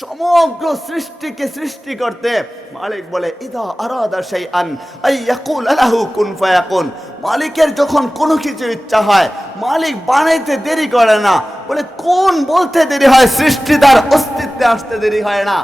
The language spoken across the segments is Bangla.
সমগ্র সৃষ্টিকে সৃষ্টি করতে মালিক বলে, ইদা আরাদা শাইআন আই ইয়াকুল লাহু কুন ফায়াকুন। মালিকের যখন কোনো কিছু ইচ্ছা হয়, মালিক বানাইতে দেরি করে না। বলে, কোন বলতে দেরি হয়? সৃষ্টি তার অস্তিত্বে আসতে দেরি হয় না।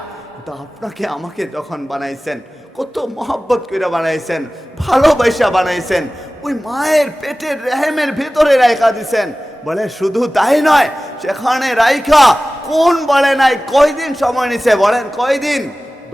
তা আপনাকে আমাকে যখন বানাইছেন, কত মহব্বত করে বানাইছেন, ভালোবাসা বানাইছেন, ওই মায়ের পেটের রেহেমের ভিতরে রাইখা দিছেন। বলে, শুধু তাই নয়, সেখানে রাইখা, কোন বলে নাই, কয়দিন সময় নিছে? বলেন, কয়দিন?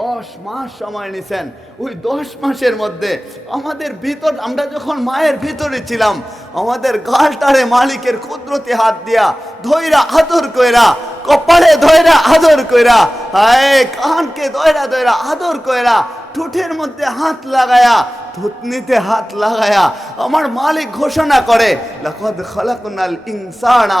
দশ মাস সময় নিছেন। ওই দশ মাসের মধ্যে আমাদের ভিতর, আমরা যখন মায়ের ভিতরে ছিলাম, আমাদের গালটারে মালিকের কুদরতি হাত দিয়া ধৈরা আদর কইরা, কপালে ধৈরা আদর কইরা, হায়, কানকে ধৈরা ধৈরা আদর কইরা ঠোঁটের মধ্যে হাত লাগায়া, থুতনিতে হাত লাগায়া আমার মালিক ঘোষণা করে, লাকাদ খালাকনাল ইনসানা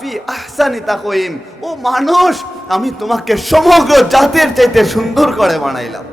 ফি আহসানি তাকওয়িম। ও মানুষ, আমি তোমাকে সমগ্র জাতের চাইতে সুন্দর করে বানাইলাম।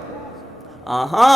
আহা,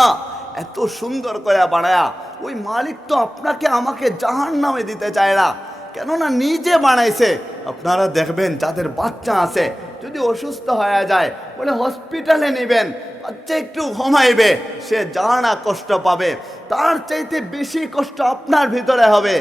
এত সুন্দর করে বানায়া, ওই মালিক তো আপনাকে আমাকে জাহান নামে দিতে চায় না। কেননা নিজে বানাইছে। আপনারা দেখবেন যাদের বাচ্চা আছে যদি অসুস্থ হয়ে যায়, বলে হসপিটালে নেবেন বাচ্চা একটু ঘুমাইবে, সে জানা কষ্ট পাবে। তার চাইতে বেশি কষ্ট আপনার ভিতরে হবে।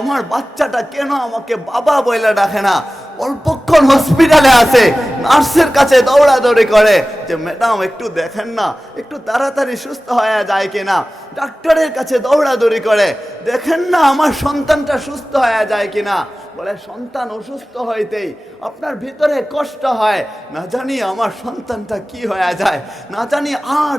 আমার বাচ্চাটা কেন আমাকে বাবা বলে ডাকে না? অল্পক্ষণ হসপিটালে আছে, নার্সের কাছে দৌড়াদৌড়ি করে। যে, ম্যাডাম, একটু দেখেন না, একটু তাড়াতাড়ি সুস্থ হয়ে যায় কিনা? ডাক্তারের কাছে দৌড়াদৌড়ি করে, দেখেন না, আমার সন্তানটা সুস্থ হয়ে যায় কিনা? বলে, সন্তান অসুস্থ হইতেই আপনার ভিতরে কষ্ট হয়। না জানি আমার সন্তানটা কি হয়ে যায়। না জানি আর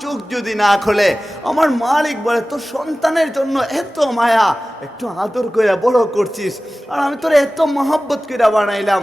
চোখ যদি না খোলে। আমার মালিক বলে, তোর সন্তানের জন্য এত মায়া। একটু আদর করে বড় করছিস। আর আমি তোর এত মহব্বত করে বানাইলাম।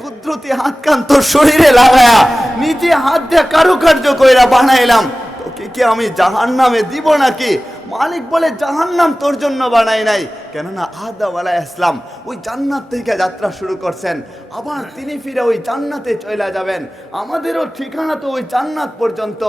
কুদরতি হাত কান তোর শরীরে লাগায়া। নিজে হাত দিয়ে কারুকার্য কইরা বানাইলাম। তোকে কি আমি জাহান নামে দিব নাকি? মালিক বলে জাহান্নাম তোর জন্য বানাই নাই। কেননা আদম আলাহ ইসলাম ওই জান্নাত থেকে যাত্রা শুরু করছেন। আবার তিনি ফিরে ওই জান্নাতে চলে যাবেন। আমাদেরও ঠিকানা তো ওই জান্নাত পর্যন্ত।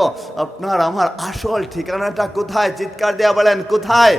আপনার আমার আসল ঠিকানাটা কোথায়? চিৎকার দেয়া বলেন, কোথায়?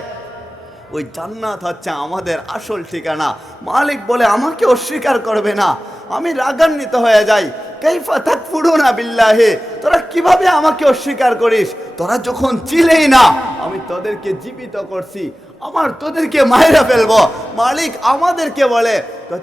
ওই জান্নাত হচ্ছে আমাদের আসল ঠিকানা। মালিক বলে আমাকে অস্বীকার করবে না। আমি রাগান্বিত হয়ে যাই। কাইফা তাকফুরুনা বিল্লাহি? তোরা কীভাবে আমাকে অস্বীকার করিস? তোরা যখন ছিলেই না, আমি তোদেরকে জীবিত করছি। আমার তোদেরকে মায়েরা ফেলব। মালিক আমাদেরকে বলে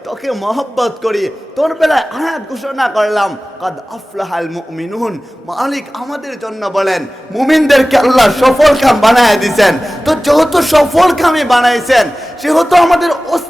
তোকে মহব্বত করি। তোর বেলায় আয়াত ঘোষণা করলাম, কাদ আফলাহাল মুমিনুন। মালিক আমাদের জন্য বলেন, মুমিনদেরকে আল্লাহ সফল কাম বানায় দিছেন। তো যেহেতু সফল কামই বানাইছেন, সেহেতু আমাদের অস্তিত্ব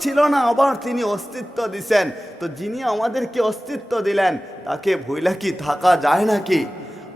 ছিল না, আবার তিনি অস্তিত্ব দিছেন। তো যিনি আমাদেরকে অস্তিত্ব দিলেন, তাকে ভইলা কি থাকা যায় নাকি?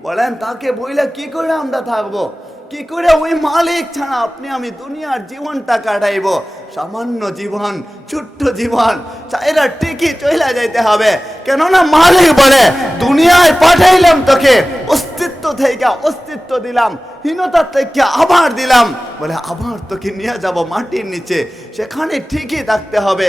বলেন, তাকে বইলা কি করে আমরা থাকব? কি করে ওই মালিক ছাড়া আপনি আমি দুনিয়ার জীবনটা কাটাইব? সামান্য জীবন, ছোট্ট জীবন চাইরা ঠিকই চলে যাইতে হবে। কেননা মালিক বলে, দুনিয়ায় পাঠাইলাম তোকে, অস্তিত্ব থেকে অস্তিত্ব দিলাম হীনতার থেকে আবার দিলাম। বলে আবার তোকে নিয়ে যাব মাটির নিচে, সেখানে ঠিকই থাকতে হবে।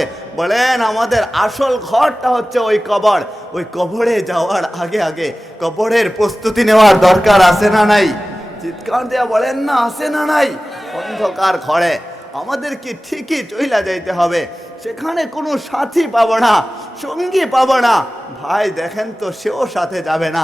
বলেন, আমাদের আসল ঘরটা হচ্ছে ওই কবর। ওই কবরে যাওয়ার আগে আগে কবরের প্রস্তুতি নেওয়ার দরকার আছে না নাই? চিৎকার দেয়া বলেন না, আসে না নাই? অন্ধকার ঘরে আমাদেরকে ঠিকই চইলা যাইতে হবে। সেখানে কোনো সাথী পাবো না, সঙ্গী পাবো না। ভাই, দেখেন তো সেও সাথে যাবে না।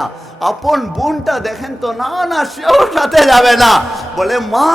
আপন বোনটা দেখেন তো, না না, সেও সাথে যাবে না। বলে, মা,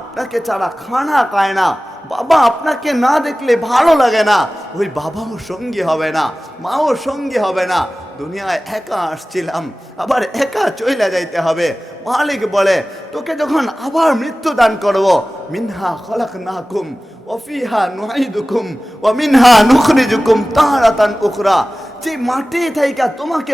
আপনাকে ছাড়া খানা খায় না। বাবা, আপনাকে না দেখলে ভালো লাগে না। ওই বাবাও সঙ্গী হবে না, মাও সঙ্গী হবে না। দুনিয়ায় একা আসছিলাম, আবার একা চইলা যাইতে হবে। মালিক বলে, তোকে যখন আবার মৃত্যু দান করব, মিনহা খলাক না কুম ওফিহা নুহাইদুকুম ও মিনহা নুখরিজুকুম তাহারাতান উখরা। যে মাটি থাইকা তোমাকে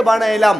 বানাইলাম,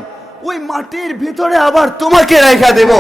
ওই মাটির ভিতরে আবার তোমাকে রেখা দেব।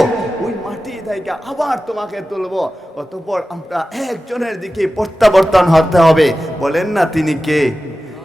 ওই মাটি থেকে আবার তোমাকে তুলবো। অতপর আমরা একজনের দিকে প্রত্যাবর্তন হতে হবে। বলেন না তিনি কে?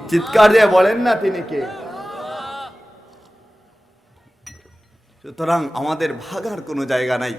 চিৎকার দিয়ে বলেন না তিনি কে? সুতরাং আমাদের ভাগার কোনো জায়গা নাই।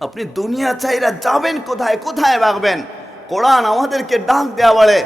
আপনি দুনিয়া চাইরা যাবেন কোথায় কোথায় ভাগবেন? কোরআন আমাদেরকে ডাক দেওয়া বলে,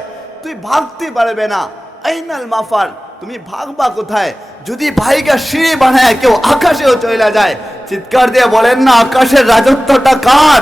তুই ভাগতে পারবে না। আইনাল মাফার তুমি ভাগবা কোথায়? যদি ভাইগা সিঁড়ি বানায় কেউ আকাশেও চলে যায়, চিৎকার দিয়ে বলেন না, আকাশের রাজত্বটা কার?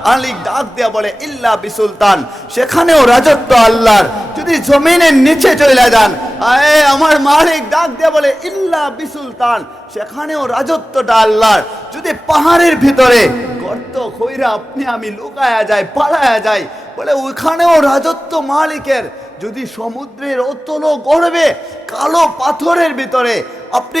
মালিক ডাক দেয়া বলে, ইল্লা বিসুলতান। সেখানেও রাজত্ব আল্লাহর। যদি জমিনের নিচে চলে যান আয়ে আমার মালিক ডাক দেয়া বলে, ইল্লা বিসুলতান। সেখানেও রাজত্বটা আল্লাহর। যদি পাহাড়ের ভিতরে গর্ত খইরা আপনি আমি লুকায়া যায় পালায়া যায় বলে ওইখানেও রাজত্ব মালিকের। যদি সমুদ্রের অতল গড়বে কালো পাথরের ভিতরে আপনি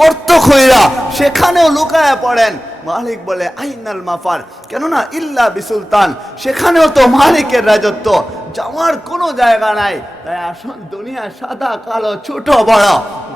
গর্ত খইরা সেখানেও লুকায়া পড়েন মালিক বলে, আইনাল মাফার কেননা ইল্লা বিসুলতান, সেখানেও তো মালিকের রাজত্ব। যাওয়ার কোনো জায়গা নাই। তাই আসুন, দুনিয়া সাদা, কালো, ছোট, বড়।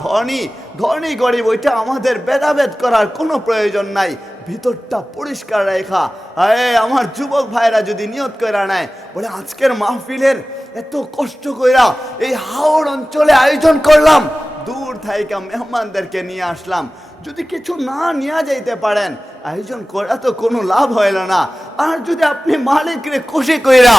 ধনী ধনী, গরিব, ওইটা আমাদের ভেদাভেদ করার কোনো প্রয়োজন নাই। ভিতরটা পরিষ্কার রেখা। আরে, আমার যুবক ভাইরা যদি নিয়ত কইরা নেয়, বলে, আজকের মাহফিলের এত কষ্ট কইরা এই হাওড় অঞ্চলে আয়োজন করলাম। দূর থাইকা মেহমানদেরকে নিয়ে আসলাম। যদি কিছু না নিয়ে যাইতে পারেন, আয়োজন করা তো কোনো লাভ হইল না। আর যদি আপনি মালিকরে খুশি কইরা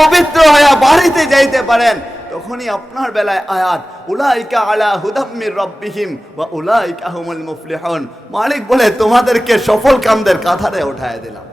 পবিত্র হইয়া বাড়িতে যাইতে পারেন, তখনই আপনার বেলায় আয়াত, উলাইকা আলা হুদাম্মির রব্বিহিম ওয়া উলাইকা হুমুল মুফলিহুন। মালিক বলে, তোমাদেরকে সফল কামদের কাতারে উঠায় দিলাম।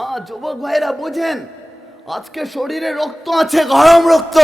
আ যুবক ভাইরা, বুঝেন, আজকে শরীরে রক্ত আছে, গরম রক্ত।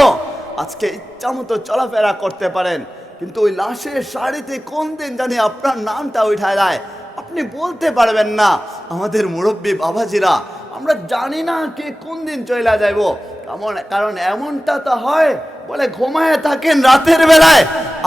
আজকে ইচ্ছা মতো চলাফেরা করতে পারেন। কিন্তু ওই লাশের শাড়িতে কোন দিন জানি আপনার নামটা উঠায় দেয়। আপনি বলতে পারবেন না। আমাদের মুরব্বী বাবাজিরা, আমরা জানি না কে কোন দিন চলে যাইব। কেমন, কারণ এমনটা তো হয়, বলে ঘুমায় থাকেন রাতের বেলায়,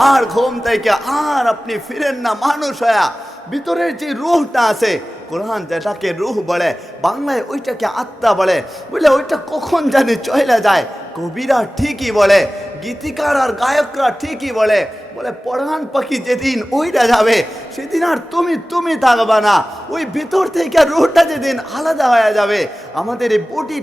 আর ঘুম থেকে আর আপনি ফিরেন না মানুষ হয়া। ভিতরের যে রুহটা আছে, কোরআন যেটাকে রুহ বলে, বাংলায় ওইটাকে আত্মা বলে। বুঝলে ওইটা কখন জানি চলে যায় কবিরা ঠিকই বলে, গীতিকার আর গায়করা ঠিকই বলে বলে পরাণ পাখি যেদিন ওইটা যাবে, সেদিন আর তুমি তুমি থাকবা না। ওই ভিতর থেকে রোডটা যেদিন আলাদা হয়ে যাবে, আমাদের এই বডি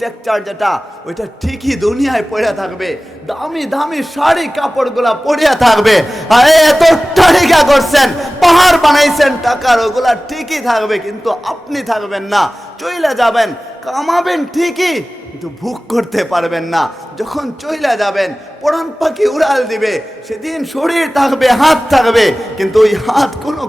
টেকচার যেটা, ওইটা ঠিকই দুনিয়ায় পড়ে থাকবে। দামি দামি শাড়ি, কাপড়গুলা পড়িয়া থাকবে। আরে এত টারিকা করছেন, পাহাড় বানাইছেন, টাকার ওগুলা ঠিকই থাকবে, কিন্তু আপনি থাকবেন না। চইলা যাবেন, কামাবেন ঠিকই কিন্তু ভুক করতে পারবেন না। যখন চইলা যাবেন পরাণ পাখি উড়াল দিবে। সেদিন শরীর থাকবে, হাত থাকবে, কিন্তু ওই হাত কোনো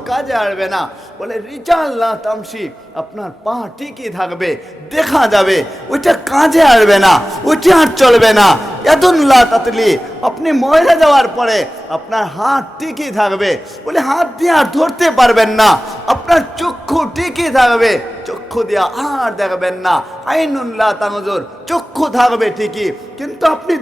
কাজে আসবে না। বলে রিচাল্লাহ তামসি, আপনার পা ঠিকই থাকবে, দেখা যাবে, ওইটা কাজে আসবে না, ওইটা আর চলবে না। এদুল্লাহ তাতলি, আপনি মরে যাওয়ার পরে আপনার হাত ঠিকই থাকবে। বলে, হাত দিয়ে আর ধরতে পারবেন না, আপনার চক্ষু ঠিকই থাকবে, চক্ষু দিয়া আর দেখবেন না। আইনুল্লাহ তানজুর, চক্ষু থাকবে ঠিকই, কিন্তু আপনি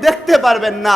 দেখতে পারবেন না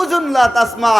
উজুল্লাহ তাসমা।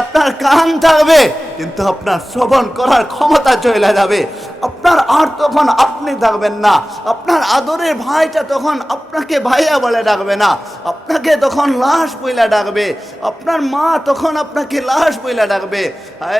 আপনার কান থাকবে, কিন্তু আপনার শ্রবণ করার ক্ষমতা চলে যাবে। আপনার আর তখন আপনি থাকবেন না। আপনার আদরের ভাইটা তখন আপনাকে ভাইয়া বলে ডাকবে না। আপনাকে তখন লাশ বইলা ডাকবে। আপনার মা তখন আপনাকে লাশ বইলা ডাকবে।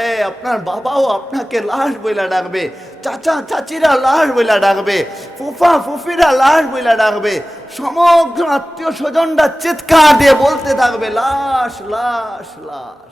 এ আপনার বাবাও আপনাকে লাশ বইলা ডাকবে। চাচা, চাচিরা লাশ বইলা ডাকবে। ফুফা, ফুফিরা লাশ বইলা ডাকবে। সমগ্র আত্মীয় স্বজনরা চিৎকার দিয়ে বলতে থাকবে, লাশ লাশ লাশ লাশ।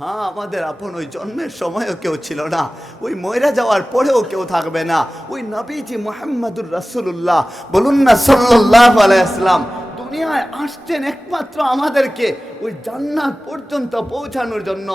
হ্যাঁ আমাদের আপন ওই জন্মের সময়ও কেউ ছিল না। ওই ময়রা যাওয়ার পরেও কেউ থাকবে না। ওই নবীজি মোহাম্মদুর রাসুল্লাহ বলুন না সাল্লাহ আলাইসলাম দুনিয়ায় আসছেন একমাত্র আমাদেরকে। ওই জান্নাত পর্যন্ত পৌঁছানোর জন্য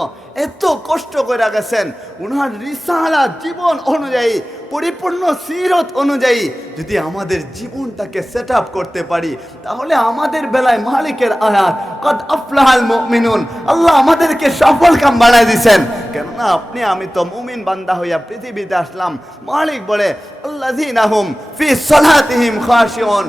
এত কষ্ট করে গেছেন। ওনার রিসালা জীবন অনুযায়ী, পরিপূর্ণ সিরত অনুযায়ী যদি আমাদের জীবনটাকে সেট আপ করতে পারি, তাহলে আমাদের বেলায় মালিকের আয়াত, কদ আফলাহাল মুমিনুন আল্লাহ আমাদেরকে সফল কাম বানায় দিছেন। কেননা আপনি, আমি তো মুমিন বান্দা হইয়া পৃথিবীতে আসলাম, মালিক বলে আল্লাযীনাহুম ফি সালাতিহিম খাশিউন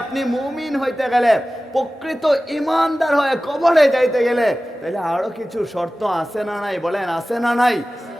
আপনি মুমিন হইতে গেলে প্রকৃত ইমানদার হয়ে কবরে যাইতে গেলে তাহলে আরও কিছু শর্ত আছে না নাই? বলেন, আছে না নাই?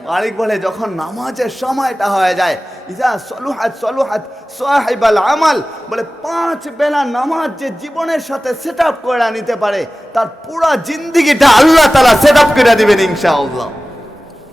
মালিক বলে, যখন নামাজের সময়টা হয়ে যায়, ইজা সলুহাত সলুহাত সাহিবাল আমাল, বলে পাঁচ বেলা নামাজ যে জীবনের সাথে সেট আপ করে নিতে পারে, তার পুরা জিন্দিগিটা আল্লাহ তালা সেট আপ করে দিবেন ইনশাআল্লাহ।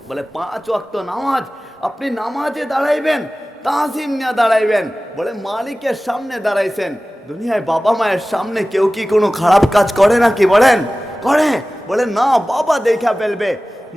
বলে পাঁচ ওয়াক্ত নামাজ, আপনি নামাজে দাঁড়াইবেন, তাজিম নিয়ে দাঁড়াইবেন, বলে মালিকের সামনে দাঁড়াইছেন দুনিয়ায় বাবা মায়ের সামনে কেউ কি কোনো খারাপ কাজ করে নাকি বলেন? করে। বলে না, বাবা দেখা ফেলবে,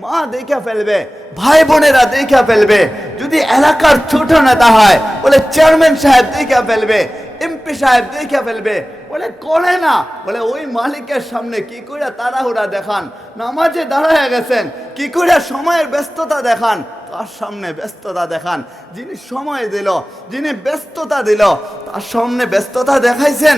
মা দেখা ফেলবে, ভাই বোনেরা দেখা ফেলবে। যদি এলাকার ছোট নেতা হয়, বলে চেয়ারম্যান সাহেব দেখা ফেলবে, এমপি সাহেব দেখা ফেলবে বলে, করে না। বলে, ওই মালিকের সামনে কি করে তাড়াহুড়া দেখান? নামাজে দাঁড়ায় গেছেন, কি করে সময়ের ব্যস্ততা দেখান? তার সামনে ব্যস্ততা দেখান। যিনি সময় দিল, যিনি ব্যস্ততা দিল, তার সামনে ব্যস্ততা দেখাইছেন,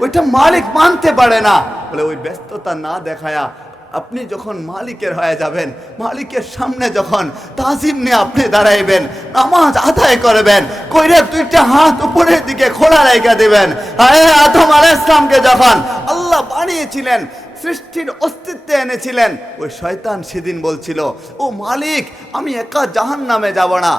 ওইটা মালিক মানতে পারে না। বলে, ওই ব্যস্ততা না দেখায়া আপনি যখন মালিকের হয়ে যাবেন, মালিকের সামনে যখন তাজিম নিয়ে আপনি দাঁড়াইবেন, নামাজ আদায় করবেন, কইরে দুইটা হাত উপরের দিকে খোলা রেখে দেবেন। হ্যাঁ আদম আলাইসলামকে ইসলামকে যখন আল্লাহ বানিয়েছিলেন সৃষ্টির অস্তিত্বে এনেছিলেন। ওই শয়তান সেদিন বলছিল, ও মালিক, আমি একা জাহান নামে যাব না।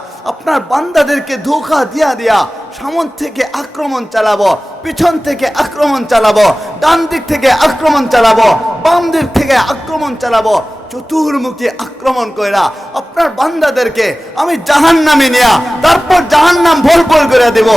আপনার বান্দাদেরকে ধোকা দিয়া দিয়া সামন থেকে আক্রমণ চালাবো, পিছন থেকে আক্রমণ চালাবো, ডান দিক থেকে আক্রমণ চালাবো, বাম দিক থেকে আক্রমণ চালাবো, চতুর্মুখী আক্রমণ কইরা আপনার বান্দাদেরকে আমি জাহান নামে নিয়া, তারপর জাহান নাম ভোল করে দেব।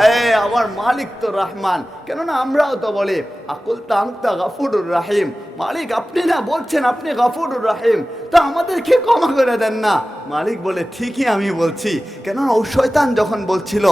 আয়ে, আমার মালিক তো রহমান। কেননা আমরাও তো বলি আকুল তাংতা গাফুরুর রাহিম। মালিক, আপনি না বলছেন আপনি গাফুরুর রাহিম। তা আমাদেরকে ক্ষমা করে দেন না। মালিক বলে, ঠিকই আমি বলছি। কেননা ও শয়তান যখন বলছিল,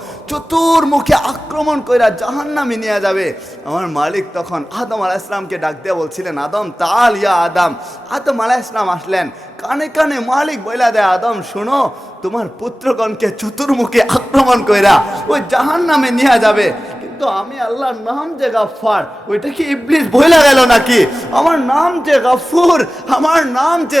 চতুর্মুখে আক্রমণ কইরা জাহান নামে নিয়ে যাবে, আমার মালিক তখন আদম আলাহ ইসলামকে ডাক দিয়ে বলছিলেন, আদম, তাল ইয়া আদম। আদম আলাহ ইসলাম আসলেন কানে কানে মালিক বইলা দেয়, আদম, শুনো, তোমার পুত্রগণকে চতুর্মুখে আক্রমণ কইরা ওই জাহান নামে নিয়ে যাবে। কিন্তু আমি আল্লাহর নাম যে গাফফার, ওইটা কি ইবলিস বইলা গেল নাকি? আমার নাম যে গাফুর আমার নাম যে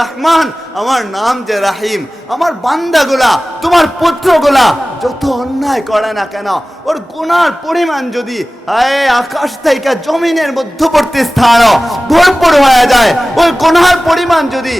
রহমান, আমার নাম যে রাহিম, আমার বান্দাগুলা, তোমার পুত্রগুলা, যত অন্যায় করে না কেন, ওর গুনার পরিমাণ যদি আকাশ থেকে জমিনের মধ্যবর্তী স্থান ভরপুর হয়ে যায়, ওই গুনার পরিমাণ যদি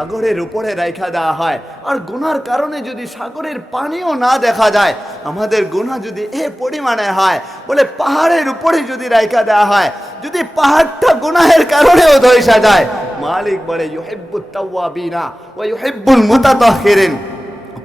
সাগরের উপরে রেখা দেওয়া হয়। আর গুনার কারণে যদি সাগরের পানিও না দেখা যায়, আমাদের গোনা যদি এ পরিমাণে হয়, বলে পাহাড়ের উপরে যদি রেখা দেওয়া হয়, যদি পাহাড়টা গুনাহের কারণেও ধৈসা যায়, মালিক বলে, ইউহিব্বুত তাওয়াবিনা ওয়া ইউহিব্বুল মুতাতাহহিরিন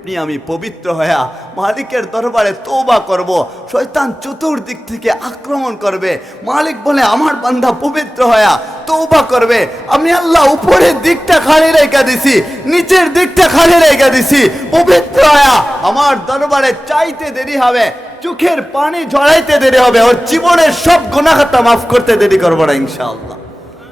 আপনি আমি পবিত্র হয়া মালিকের দরবারে তৌবা করব। শয়তান চতুর্দিক থেকে আক্রমণ করবে। মালিক বলে, আমার বান্ধা পবিত্র হয়া তৌবা করবে। আমি আল্লাহ উপরের দিকটা খালি রেখে দিছি, নিচের দিকটা খালি রেখে দিছি। পবিত্র হয়া আমার দরবারে চাইতে দেরি হবে, চোখের পানি ঝরাইতে দেরি হবে, ওর জীবনের সব গুণাখাতা মাফ করতে দেরি করব না ইনশাআল্লাহ।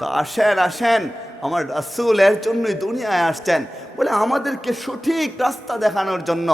তো আসেন আসেন। আমার রাসুল এর জন্যই দুনিয়ায় আসছেন। বলে আমাদেরকে সঠিক রাস্তা দেখানোর জন্য,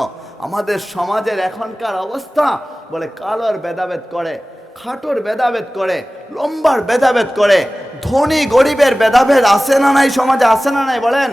আমাদের সমাজের এখনকার অবস্থা, বলে কালোর ভেদাভেদ করে, খাটোর ভেদাভেদ করে, লম্বার ভেদাভেদ করে, ধনী গরিবের ভেদাভেদ আছে না নাই, সমাজে আসে না নাই বলেন?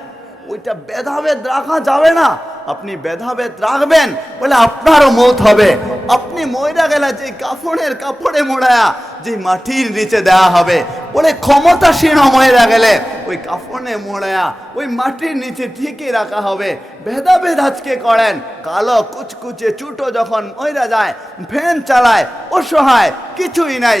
ওইটা ভেদাভেদ রাখা যাবে না। আপনি ভেদাভেদ রাখবেন, বলে আপনারও মত হবে। আপনি ময়রা গেলে যে কাপড়ের কাপড়ে মোড়ায়া, যে মাটির নিচে দেওয়া হবে। বলে ক্ষমতাসীন ময়রা গেলে ওই কাফনে মোড়ায়া, ওই মাটির নিচে ঠিকই রাখা হবে। ভেদাভেদ আজকে করেন। কালো কুচকুচে চুটো যখন ময়রা যায়, ফ্যান চালায়, অসহায়, কিছুই নাই।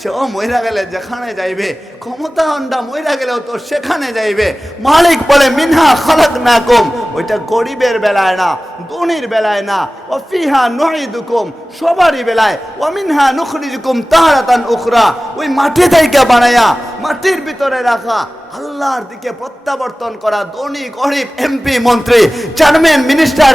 সেও ময়রা গেলে যেখানে যাইবে, ক্ষমতা হন্ডা ময়রা গেলেও তো সেখানে যাইবে। মালিক বলে, মিনহা খালাক না কম ওইটা গরিবের বেলায় না, ধনির বেলায় না। ও ফিহা নুইদুকুম সবারই বেলায় ও মিনহা নুখরিজুকুম তাহারাতান উখরা। ওই মাটি থেকে বানায়া মাটির ভিতরে রাখা, আল্লাহর দিকে প্রত্যাবর্তন করা, ধনী, গরিব এমপি মন্ত্রী চেয়ারম্যান মিনিস্টার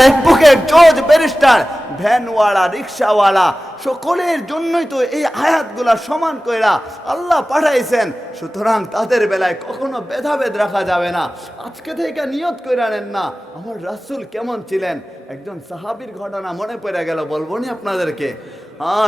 অ্যাডভোকেট জজ ব্যারিস্টার ভ্যানওয়ালা, রিক্সাওয়ালা, সকলের জন্যই তো এই আয়াতগুলা সমান কইরা আল্লাহ পাঠাইছেন। সুতরাং তাদের বেলায় কখনো ভেদাভেদ রাখা যাবে না। আজকে থেকে নিয়ত কইরা নেন না, আমার রাসূল কেমন ছিলেন? একজন সাহাবীর ঘটনা মনে পড়ে গেল, বলব নি আপনাদেরকে?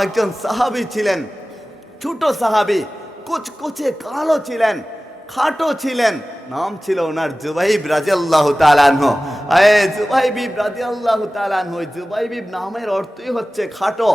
একজন সাহাবী ছিলেন, ছোট সাহাবি কুচকুচে কালো ছিলেন, খাটো ছিলেন। নাম ছিল ওনার জুবাইব রাজিয়াল্লাহ তালানহ আয়ে জুবাইবিব রাজিয়াল্লাহ তালানহ জুবাইবিব নামের অর্থই হচ্ছে খাটো।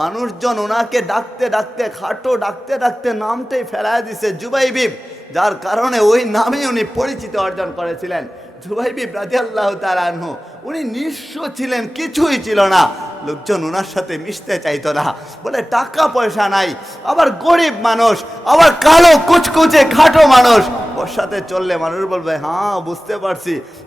মানুষজন ওনাকে ডাকতে ডাকতে, খাটো ডাকতে ডাকতে নামটাই ফেলায় দিছে জুবাইবিব যার কারণে ওই নামে উনি পরিচিত অর্জন করেছিলেন। জুবাইবিব রাজিয়াল্লাহ তালানহ উনি নিঃস্ব ছিলেন, কিছুই ছিল না। লোকজন ওনার সাথে মিশতে চাইতো না। বলে, টাকা পয়সা নাই, আবার গরিব মানুষ, আবার কালো কুচকুচে খাটো মানুষ। ওর সাথে চললে মানুষ বলবে হ্যাঁ বুঝতে পারছি।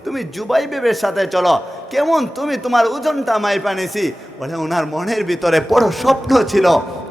তুমি জুবাই বেবের সাথে চলো। কেমন তুমি তোমার ওজনটা মাইপা বলে, ওনার মনের ভিতরে বড় স্বপ্ন ছিল।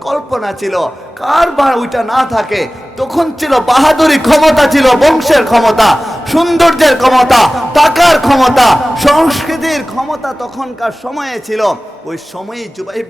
কল্পনা ছিল, কার বা ওইটা না থাকে, তখন ছিল বাহাদুরি ক্ষমতা ছিল, বংশের ক্ষমতা, সৌন্দর্যের ক্ষমতা, টাকার ক্ষমতা, সংস্কৃতির ক্ষমতা তখনকার সময়ে ছিল। ওই সময়ই জুবাই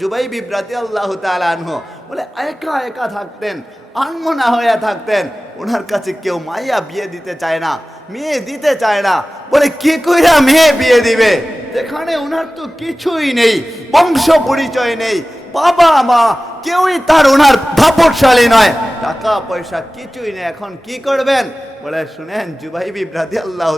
জুবাই বিব্রাতি আল্লাহ তালানহ বলে, একা একা থাকতেন, আনমনা হয়ে থাকতেন, ওনার কাছে কেউ মাইয়া বিয়ে দিতে চায় না, মেয়ে দিতে চায় না। বলে, কি কইরা মেয়ে বিয়ে দিবে? যেখানে ওনার তো কিছুই নেই, বংশ পরিচয় নেই বাবা মা, কেউই তার ওনার ধাপটশালী নয়। টাকা পয়সা কিছুই নেই, এখন কি করবেন? বলে, শুনেন জুবাইবি ব্রাদি আল্লাহ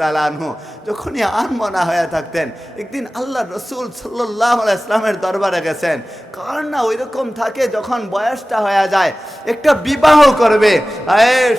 তালানহু যখনই আনমনা হয়ে থাকতেন, একদিন আল্লাহ রসুল সাল্লাহ ইসলামের দরবারে গেছেন। কার না ওই রকম থাকে যখন বয়সটা হয়ে যায়, একটা বিবাহ করবে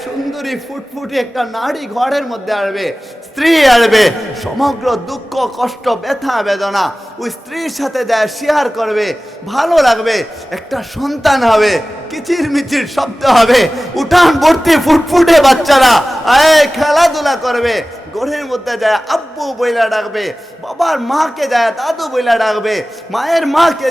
সুন্দরী ফুটফুটি একটা নারী ঘরের মধ্যে আসবে স্ত্রী আসবে সমগ্র দুঃখ, কষ্ট, ব্যথা, বেদনা ওই স্ত্রীর সাথে যায় শেয়ার করবে, ভালো লাগবে, একটা সন্তান হবে কিচির মিচির শব্দ হবে, উঠান ভর্তি ফুটফুটে বাচ্চারা, আয়, খেলাধুলা করবে, ঘরের মধ্যে যায়, আব্বু বইলা ডাকবে, বাবার মাকে যায়, দাদু বইলা ডাকবে, মায়ের মাকে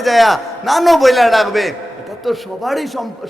যায়, নানু বইলা ডাকবে। এটা তো সবারই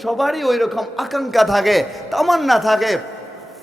সবারই ওই রকম আকাঙ্ক্ষা থাকে, তামান্না থাকে।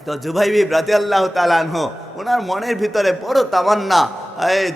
তো জুবাইবি ব্রাতি আল্লাহ তালানহ ওনার মনের ভিতরে বড় তামান্না।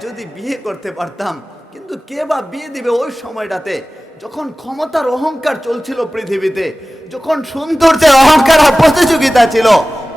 যদি বিয়ে করতে পারতাম, কিন্তু কে বা বিয়ে দিবে ওই সময়টাতে? যখন ক্ষমতার অহংকার চলছিল পৃথিবীতে, যখন সৌন্দর্যের অহংকার আর প্রতিযোগিতা ছিল,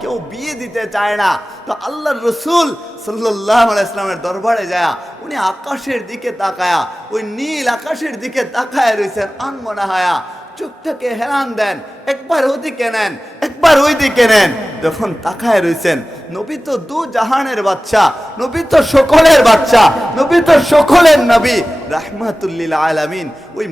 কেউ বিয়ে দিতে চায় না। তো আল্লাহ রসুল সাল্লাহ ইসলামের দরবারে যায়, উনি আকাশের দিকে তাকায়া, ওই নীল আকাশের দিকে তাকায় রয়েছেন আনমনা হায়া। চোখ থেকে হেরান দেন একবার ওদিকে নেন, একবার ওই দিকে নেন। যখন তাকায় রয়েছেন নবী তো দু জাহানের বাচ্চা, নবী তো সকলের বাচ্চা, নবী তো সকলের নবী। রাহমাতুল্লিল আলামিন, ওই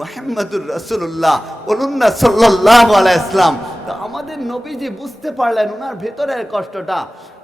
মোহাম্মদুর রসুল্লাহ বলুন না সাল্লাহ ইসলাম তা আমাদের নবীজি বুঝতে পারলেন ওনার ভেতরের কষ্টটা।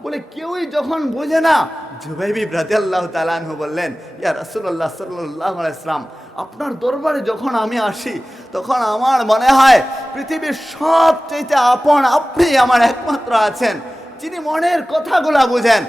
বলে কেউই যখন বোঝে না, জুবাইবি ব্রাতি আল্লাহ তালানহু বললেন, ইয়া রসুল্লাহ সাল্লাহ ইসলাম আপনার দরবারে যখন আমি আসি, তখন আমার মনে হয় পৃথিবীর সবচেয়ে আপন আপনি আমার একমাত্র আছেন, যিনি মনের কথাগুলা বুঝেন,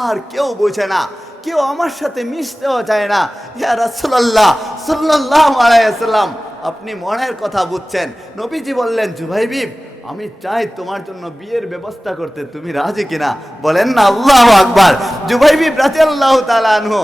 আর কেউ বোঝে না, কেউ আমার সাথে মিশতেও চায় না। ইয়া রাসূলুল্লাহ, সাল্লাল্লাহু আলাইহি সাল্লাম আপনি মনের কথা বুঝছেন। নবীজি বললেন জুবাইবি আমি চাই তোমার জন্য বিয়ের ব্যবস্থা করতে, তুমি রাজি কিনা? বলেন না, আল্লাহ আকবার। জুবাইবি রাদিয়াল্লাহু তাআলা আনহু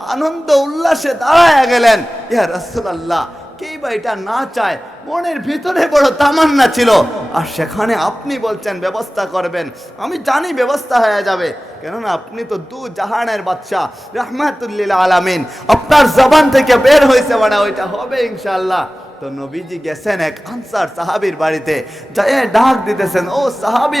আনন্দ উল্লাসে দাঁড়ায় গেলেন। ইয়া রাসূলুল্লাহ কেই বা এটা না চায়, মনের ভিতরে বড় তামান্না ছিল। আর সেখানে আপনি বলছেন, ব্যবস্থা করবেন। আমি জানি ব্যবস্থা হয়ে যাবে। কেননা আপনি তো দু জাহানের বাদশা রহমাতুল্লিল আলামিন। আপনার জবান থেকে বের হয়েছে মানে ওইটা হবে ইনশাআল্লাহ। তো নবীজি গেছেন এক আনসার সাহাবীর বাড়িতে। যাই ডাক দিতেছেন, ও সাহাবী,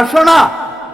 আসো না।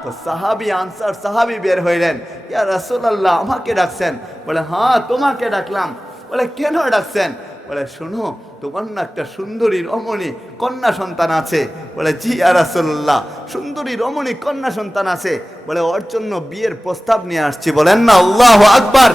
তো সাহাবি, আনসার সাহাবি বের হইলেন। ইয়া রাসূলুল্লাহ, আমাকে ডাকছেন। বলে হ্যাঁ তোমাকে ডাকলাম। বলে, কেন ডাকছেন? বলে, শোনো, তোমার না একটা সুন্দরী রমণী কন্যা সন্তান আছে। বলে, জি আর রাসূলুল্লাহ, সুন্দরী রমণী কন্যা সন্তান আছে। বলে, ওর জন্য বিয়ের প্রস্তাব নিয়ে আসছি। বলেন না, আল্লাহ আকবার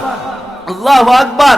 আল্লাহ আকবার।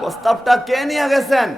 প্রস্তাবটা কে নিয়ে গেছেন?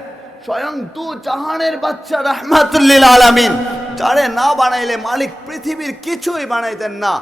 স্বয়ং দু জাহানের বাচ্চা রাহমাতুল্লিল আলামিন, যারে না বানাইলে মালিক পৃথিবীর কিছুই বানাইতেন না।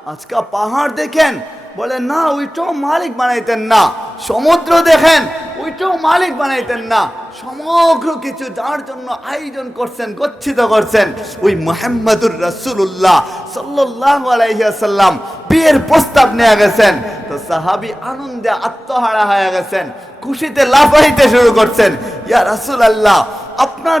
আজকা পাহাড় দেখেন, বলে, না, ওইটাও মালিক বানাইতেন না। সমুদ্র দেখেন ওইটাও মালিক বানাইতেন না। সমগ্র কিছু যার জন্য আয়োজন করছেন, গচ্ছিত করছেন, ওই মোহাম্মদুর রাসূলুল্লাহ সাল্লাহ আলাইহি ওয়াসাল্লাম বিয়ের প্রস্তাব নিয়ে গেছেন। তো সাহাবী আনন্দে আত্মহারা হয়ে গেছেন, খুশিতে লাফাইতে শুরু করছেন, ইয়া রাসুল আল্লাহ আপনার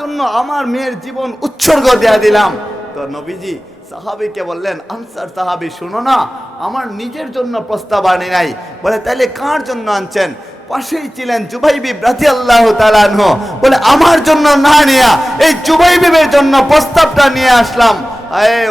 জন্য আমার মেয়ের জীবন উৎসর্গ দেয়া দিলাম। তো নবীজি সাহাবিকে বললেন, আনসার সাহাবি, শুনো না, আমার নিজের জন্য প্রস্তাব আনি নাই। বলে, তাইলে কার জন্য আনছেন? পাশেই ছিলেন জুবাইবি ব্রাজি আল্লাহ তালানহ বলে, আমার জন্য না নিয়া, এই জুবাইবিবের জন্য প্রস্তাবটা নিয়ে আসলাম।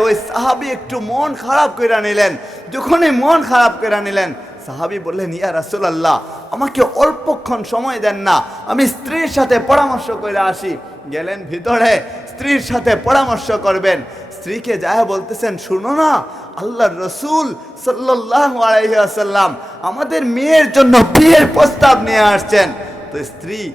ওই সাহাবি একটু মন খারাপ করে নিলেন। যখনই মন খারাপ করে নিলেন, সাহাবি বললেন, ইয়া রাসূলুল্লাহ, আমাকে অল্পক্ষণ সময় দেন না, আমি স্ত্রীর সাথে পরামর্শ করে আসি। গেলেন ভিতরে, স্ত্রীর সাথে পরামর্শ করবেন। স্ত্রীকে যায় বলতেছেন, শুনো না, আল্লাহর রসুল সাল্লাল্লাহু আলাইহি ওয়াসাল্লাম আমাদের মেয়ের জন্য বিয়ের প্রস্তাব নিয়ে আসছেন। তো স্ত্রী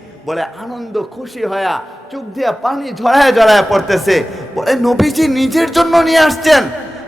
বলে, আনন্দ, খুশি হয়া চোখ দিয়ে পানি ঝরায় ঝরায় পড়তেছে। বলে, নবীজি নিজের জন্য নিয়ে আসছেন?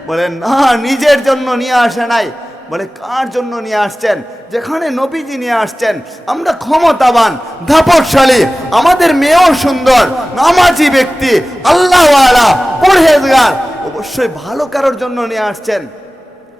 বলে, না, নিজের জন্য নিয়ে আসে নাই। বলে, কার জন্য নিয়ে আসছেন? যেখানে নবীজি নিয়ে আসছেন। আমরা ক্ষমতাবান ধাপটশালী আমাদের মেয়েও সুন্দর, নামাজি ব্যক্তি, আল্লাহওয়ালা, পরহেজগার। অবশ্যই ভালো কারোর জন্য নিয়ে আসছেন।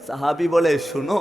সাহাবি বলে, শুনো,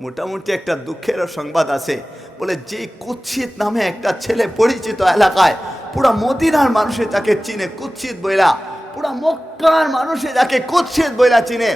মোটামুটি একটা দুঃখেরও সংবাদ আছে। বলে, যে কুৎসিত নামে একটা ছেলে পরিচিত এলাকায়, পুরা মদিনার মানুষে তাকে চিনে কুৎসিত বইলা, পুরা মক্কার মানুষে যাকে কুৎসিত বইলা চিনে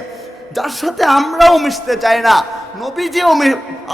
যার সাথে আমরাও মিশতে চাই না, নবীজিও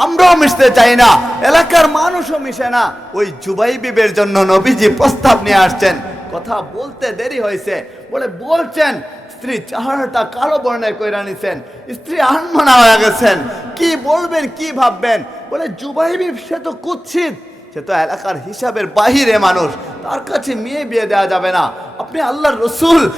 আমরাও মিশতে চাই না, এলাকার মানুষও মিশে না। ওই জুবাই বিবের জন্য নবীজি প্রস্তাব নিয়ে আসছেন। কথা বলতে দেরি হয়েছে। বলে, বলছেন, স্ত্রী চেহারাটা কালো বর্ণের কইরা নিছেন, স্ত্রী আনমনা হয়ে গেছেন। কি বলবেন, কি ভাববেন? বলে জুবাইবি সে তো কুৎসিত। সে তো এলাকার হিসাবের বাহিরে মানুষ। তার কাছে মেয়ে বিয়ে দেওয়া যাবে না। আপনি আল্লাহ রসুল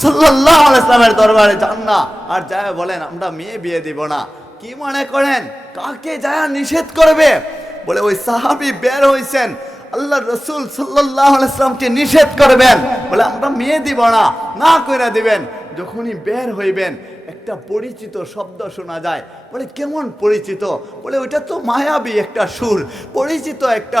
সাল্লাহ ইসলামের দরবারে যান না। আর যায় বলেন, আমরা মেয়ে বিয়ে দিব না। কি মনে করেন? কাকে যায় নিষেধ করবে? বলে ওই সাহাবি বের হইছেন। আল্লাহ রসুল সাল্লাহ ইসলামকে নিষেধ করবেন। বলে, আমরা মেয়ে দিব না। না করে দিবেন। যখনই বের হইবেন একটা পরিচিত শব্দ শোনা যায়। বলে, কেমন পরিচিত? বলে, ওইটা তো মায়াবী একটা সুর, পরিচিত একটা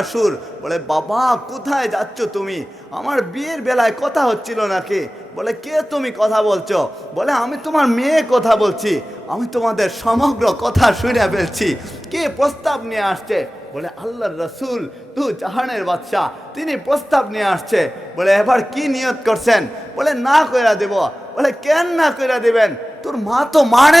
সুর। বলে, বাবা, কোথায় যাচ্ছ তুমি? আমার বিয়ের বেলায় কথা হচ্ছিল নাকি? বলে, কে তুমি কথা বলছো? বলে, আমি তোমার মেয়ে কথা বলছি, আমি তোমাদের সমগ্র কথা শুনে ফেলছি। কে প্রস্তাব নিয়ে আসছে? বলে, আল্লাহর রসুল, তু জাহানের বাদশাহ, তিনি প্রস্তাব নিয়ে আসছে। বলে, এবার কি নিয়ত করছেন? বলে, না কইরা দেব। বলে, কেন না কইরা দিবেন? তোর মা তো মানে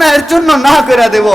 না, এর জন্য না করে দেব।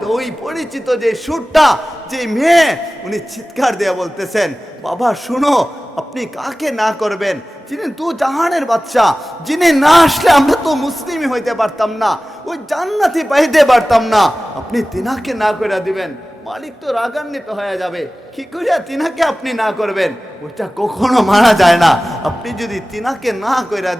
তো ওই পরিচিত যে সুরটা, যে মেয়ে, উনি চিৎকার দিয়ে বলতেছেন, বাবা, শুনো, আপনি কাকে না করবেন? যিনি দু জাহানের বাচ্চা, যিনি না আসলে আমরা তো মুসলিমই হইতে পারতাম না, ওই জান্নাতি পাইতে পারতাম না। আপনি তিনাকে না করে দিবেন। মালিক তো রাগান্বিত হয়ে যাবে। কি করিয়া তিনাকে আপনি না করবেন? ওইটা কখনো মারা যায় না। আপনি যদি তিনাকে না কইরা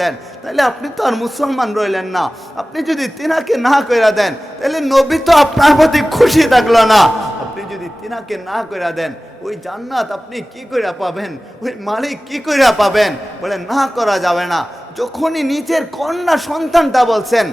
দেন তাহলে আপনি তো আর মুসলমান রইলেন না। আপনি যদি তিনাকে না কইরা দেন তাহলে নবী তো আপনার প্রতি খুশি থাকল না। আপনি যদি তিনাকে না কইরা দেন, ওই জান্নাত আপনি কি কইরা পাবেন? ওই মালিক কি কইরা পাবেন? বলে না করা যাবে না। যখনই নিজের কন্যা সন্তানটা বলছেন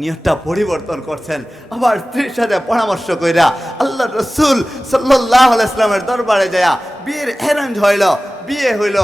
নিয়তটা পরিবর্তন করছেন। আবার স্ত্রীর সাথে পরামর্শ কইরা আল্লাহ রসুল সাল্লাহ ইসলামের দরবারে যায়া বিয়ের অ্যারেঞ্জ হইল বিয়ে হইল।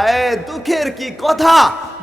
আয়ে দুঃখের কি কথা?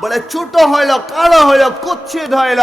বলে, ছোট হইল, কালো হইল, কুচ্ছিত হইল।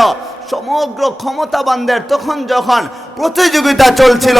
সমগ্র ক্ষমতাবানদের তখন যখন প্রতিযোগিতা চলছিল,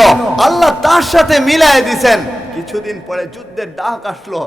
আল্লাহ তার সাথে মিলাই দিছেন। কিছুদিন পরে যুদ্ধের ডাক আসলো।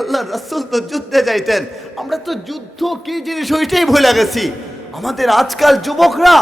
আল্লাহ রসুল তো যুদ্ধে যাইতেন। আমরা তো যুদ্ধ কি জিনিস ওইটাই ভুলে গেছি। আমাদের আজকাল যুবকরা,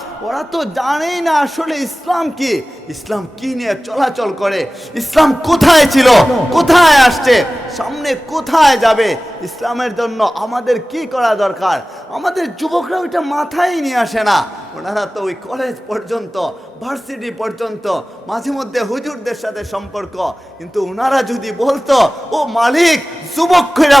ওরা তো জানেই না আসলে ইসলাম কি। ইসলাম কি নিয়ে চলাচল করে? ইসলাম কোথায় ছিল? কোথায় আসছে? সামনে কোথায় যাবে? ইসলামের জন্য আমাদের কি করা দরকার? আমাদের যুবকরা ওইটা মাথায় নিয়ে আসে না। ওনারা তো ওই কলেজ পর্যন্ত ভার্সিটি পর্যন্ত, মাঝে মধ্যে হুজুরদের সাথে সম্পর্ক। কিন্তু ওনারা যদি বলতো, ও মালিক, যুবক কইরা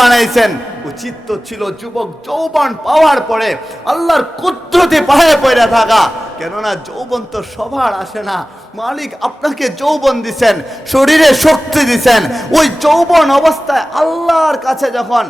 বানাইছেন। উচিত তো ছিল যুবক যৌবন পাওয়ার পরে আল্লাহর কুদরতে পায়ে পড়ে থাকা। কেননা যৌবন তো সবার আসে না। মালিক আপনাকে যৌবন দিছেন, শরীরে শক্তি দিছেন। ওই যৌবন অবস্থায় আল্লাহর কাছে যখন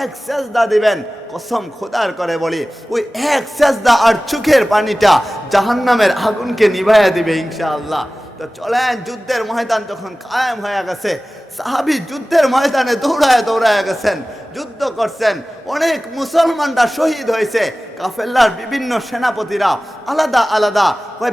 এক সেজদা দিবেন, কসম খোদার করে বলি, ওই এক সেজদা আর চোখের পানিটা জাহান্নামের আগুনকে নিভাইয়া দিবে ইনশাআল্লাহ। তো চলেন, যুদ্ধের ময়দান যখন কায়েম হয়ে গেছে, সাহাবি যুদ্ধের ময়দানে দৌড়ায় দৌড়ায় গেছেন, যুদ্ধ করছেন। অনেক মুসলমানরা শহীদ হয়েছে কাফেল্লার বিভিন্ন সেনাপতিরা আলাদা আলাদা।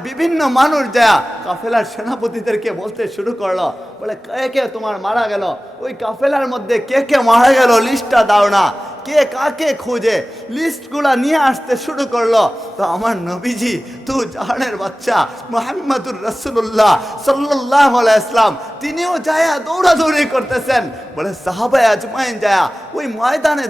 বিভিন্ন মানুষ যা কাফেলার সেনাপতিদেরকে বলতে শুরু করল। বলে, কে কে তোমার মারা গেল? ওই কাফেলার মধ্যে কে কে মারা গেল? লিস্টটা দাও না। কে কাকে খুঁজে লিস্টগুলা নিয়ে আসতে শুরু করল? তো আমার নবীজি, তু জাহানের বাচ্চা, মোহাম্মদুর রসুল্লাহ সাল্লাহ ইসলাম তিনিও যায়া দৌড়াদৌড়ি করতেছেন। বলে সাহাবাই আজমাইন যায়া ওই ময়দানে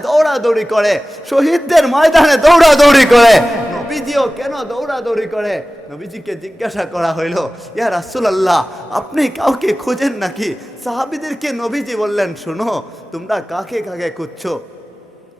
দৌড়াদৌড়ি করে, শহীদদের ময়দানে দৌড়াদৌড়ি করে। নবীজিও কেন দৌড়াদৌড়ি করে? নবীজিকে জিজ্ঞাসা করা হইল, ইয়া রাসুলাল্লাহ, আপনি কাউকে খুঁজেন নাকি? সাহাবিদেরকে নবীজি বললেন, শোনো, তোমরা কাকে কাকে খুঁজছো?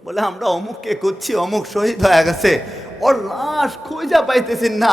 বলে, আমরা অমুককে করছি অমুক শহীদ হয়ে গেছে। ওর লাশ খুঁজা পাইতেছেন না।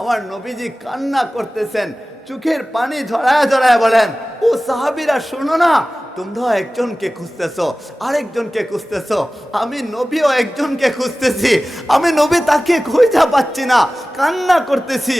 আমার নবীজি কান্না করতেছেন। চোখের পানি ঝরায় ঝরায় বলেন, ও সাহাবিরা, শোনো না তোমরাও একজনকে খুঁজতেছো, আরেকজনকে খুঁজতেছো। আমি নবীও একজনকে খুঁজতেছি, আমি নবী তাকে খুঁজা পাচ্ছি না, কান্না করতেছি।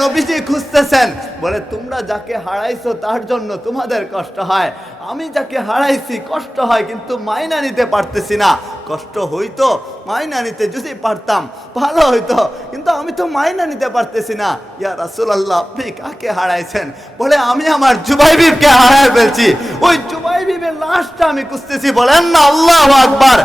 নবীজি খুঁজতেছেন, বলে, তোমরা যাকে হারাইছো তার জন্য তোমাদের কষ্ট হয়। আমি যাকে হারাইছি কষ্ট হয়, কিন্তু মাইনা নিতে পারতেছি না। কষ্ট হইতো, মাইনা নিতে যদি পারতাম, ভালো হইতো, কিন্তু আমি তো মাইনা নিতে পারতেছি না। ইয়া রাসূলুল্লাহ, আপনি কাকে হারাইছেন? বলে, আমি আমার জুবাইবিবকে হারায় ফেলছি। ওই জুবাইবিবের লাশটা আমি খুঁজতেছি, বলেন না, আল্লাহু আকবার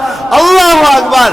আল্লাহু আকবার।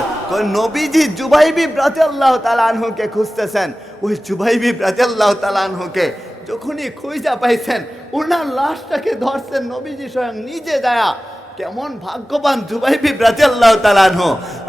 নবীজি জুবাইবিব রাদিয়াল্লাহু তাআলা আনহুকে খুঁজতেছেন। ওই জুবাইবিব রাদিয়াল্লাহু তাআলা আনহুকে যখনই খুঁজা পাইছেন ওনার লাশটাকে ধরছেন নবীজি স্বয়ং নিজে যায়। কেমন ভাগ্যবান জুবাইবি রাজিয়াল্লাহ তালানহ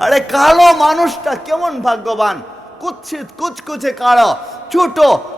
আরে কালো মানুষটা কেমন ভাগ্যবান। কুচ্ছিত কুচকুচে কালো, ছোট,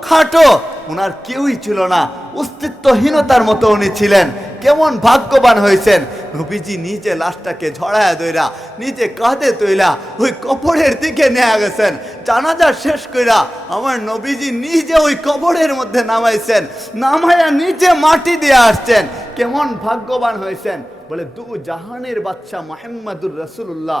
খাটো। ওনার কেউই ছিল না। অস্তিত্বহীনতার মতো উনি ছিলেন। কেমন ভাগ্যবান হয়েছেন? নবীজি নিজে লাশটাকে ঝড়ায় দইরা, নিজে কাঁধে তৈলা ওই কবরের দিকে নেওয়া গেছেন। জানাজা শেষ কইরা আমার নবীজি নিজে ওই কবরের মধ্যে নামাইছেন, নামাইয়া নিজে মাটি দিয়ে আসছেন। কেমন ভাগ্যবান হয়েছেন। বলে, দু জাহানের বাচ্চা মোহাম্মদুর রসুল্লাহ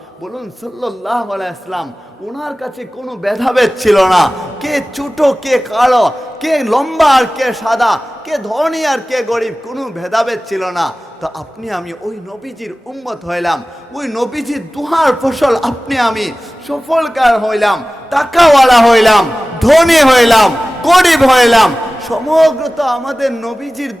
বলুন সাল্লাহ ইসলাম ওনার কাছে কোনো ভেদাভেদ ছিল না। কে ছোট, কে কালো, কে লম্বা আর কে সাদা, কে ধনী আর কে গরিব, কোনো ভেদাভেদ ছিল না। তো আপনি, আমি ওই নবীজির উম্মত হইলাম। ওই নবীজির দুহার ফসল আপনি, আমি সফলকার হইলাম, টাকাওয়ালা হইলাম, ধনী হইলাম, গরিব হইলাম। সমগ্র তো আমাদের নবীজির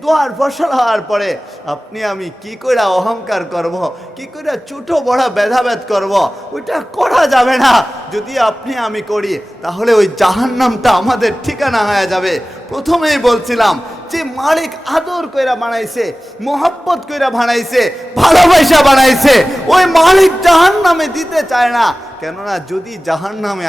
দোয়ার ফসল হওয়ার পরে আপনি আমি কি করে অহংকার করব? কি করে ছোটো বড় ভেদাভেদ করব? ওইটা করা যাবে না। যদি আপনি আমি করি, তাহলে ওই জাহান্নামটা আমাদের ঠিকানা হয়ে যাবে। প্রথমেই বলছিলাম যে মালিক আদর কইরা বানাইছে, মোহাব্বত কইরা বানাইছে, ভালোবাসা বানাইছে, ওই মালিক জাহান নামে দিতে চায় না। কেননা যদি জাহান নামে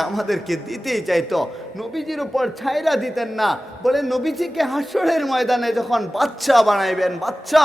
আমাদেরকে দিতেই চাইতো, নবীজির উপর ছাইরা দিতেন না। বলে নবীজিকে হাসরের ময়দানে যখন বাচ্চা বানাইবেন বাচ্চা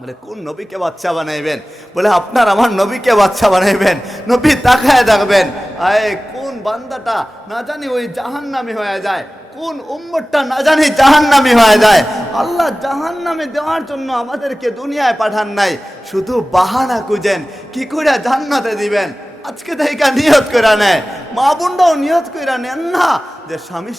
বলে, কোন নবীকে বাচ্চা বানাইবেন? বলে, আপনার আমার নবীকে বাচ্চা বানাইবেন। নবী তাকায় দেখবেন আয়, কোন বান্দাটা না জানি ওই জাহান্নামি হয়ে যায়। কোন উম্মতটা না জানি জাহান্নামি হয়ে যায়। আল্লাহ জাহান্নামে দেওয়ার জন্য আমাদেরকে দুনিয়ায় পাঠান নাই। শুধু বাহানা খুঁজেন, কি করে জান্নাতে দিবেন? আজকে থেকে নিয়ত করে নেয়। মা বোনরাও নিয়ত করে নেন না যে স্বামীর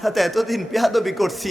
সাথে এতদিন পেহাদবি করছি,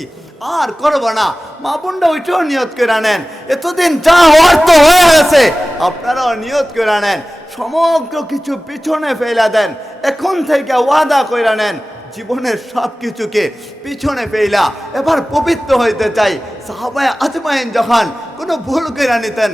আর করব না। মা বোনরা ওইটাও নিয়ত করে নেন। এতদিন যা হওয়ার তো হয়ে গেছে, আপনারাও নিয়ত করে নেন। সমগ্র কিছু পিছনে ফেলা দেন। এখন থেকে ওয়াদা করে নেন। জীবনের সব কিছুকে পিছনে ফেলা এবার পবিত্র হইতে চাই সাহাবায় আজমাইন যখন কোনো ভুল করে নিতেন।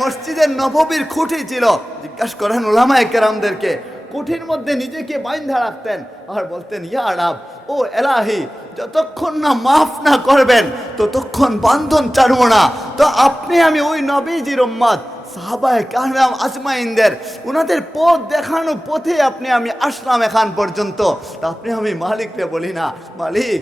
মসজিদের নববীর খুঁটি ছিল। জিজ্ঞাসা করেন ওলামায় কেরামদেরকে কুঠির মধ্যে নিজেকে বাইন্ধা রাখতেন? আর বলতেন, ইয়া আরাব ও এলাহি, যতক্ষণ না মাফ না করবেন, ততক্ষণ বান্ধন ছাড়বো না। তো আপনি আমি ওই নবীজির উম্মত সাহাবায় কাহরাম আজমাইনদের ওনাদের পথ দেখানো পথে আপনি, আমি আসলাম এখান পর্যন্ত। তা আপনি, আমি মালিককে বলি না। মালিক,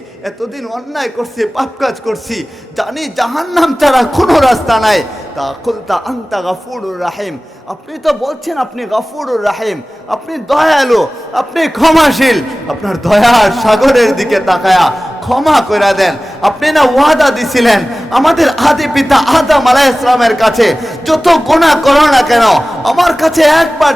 এতদিন অন্যায় করছি, পাপ কাজ করছি, জানি জাহান্নাম ছাড়া কোনো রাস্তা নাই। তা খুলতা আন্তা গাফুর রাহিম। আপনি তো বলছেন আপনি গাফুরুর রাহিম, আপনি দয়ালু, আপনি ক্ষমাশীল। আপনার দয়ার সাগরের দিকে তাকায়া ক্ষমা করে দেন। আপনি না ওয়াদা দিছিলেন, আমাদের আদি পিতা আদম আলাহ ইসলামের কাছে, যত গোনা করো না কেন, আমার কাছে একবার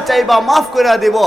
চাইবা মাফ করে দিব।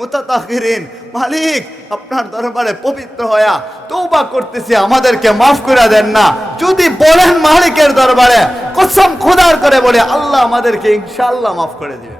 মুতাতাখিরিন। মালিক, আপনার দরবারে পবিত্র হয়া তওবা করতেছি, আমাদেরকে মাফ করে দেন না। যদি বলেন মালিকের দরবারে, কসম খোদার করে বলে আল্লাহ আমাদেরকে ইনশাল্লাহ মাফ করে দিবেন।